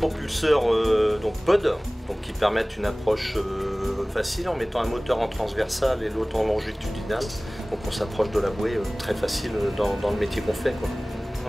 propulseurs euh, pod, qui permettent une approche euh, facile en mettant un moteur en transversal et l'autre en longitudinal. Donc on s'approche de la bouée euh, très facile dans, le métier qu'on fait.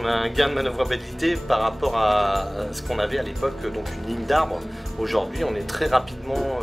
On a un gain de manœuvrabilité par rapport à ce qu'on avait à l'époque, donc une ligne d'arbre. Aujourd'hui, on est très rapidement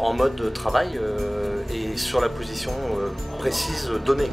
en mode travail et sur la position précise donnée.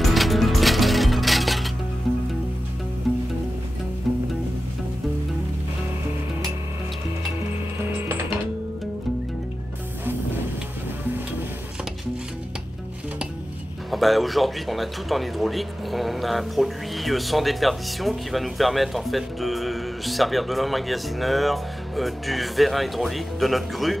Ah bah, Aujourd'hui, on a tout en hydraulique. On a un produit euh, sans déperdition qui va nous permettre en fait de servir de l'emmagasineur, euh, du vérin hydraulique, de notre grue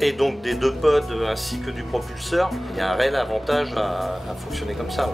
et donc des deux pods euh, ainsi que du propulseur. Il y a un réel avantage à, fonctionner comme ça.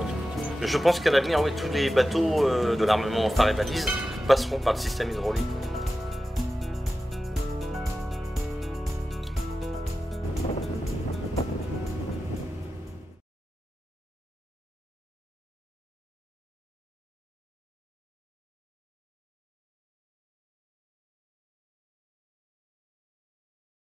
Je pense qu'à l'avenir, tous les bateaux de l'armement phare et balise passeront par le système hydraulique.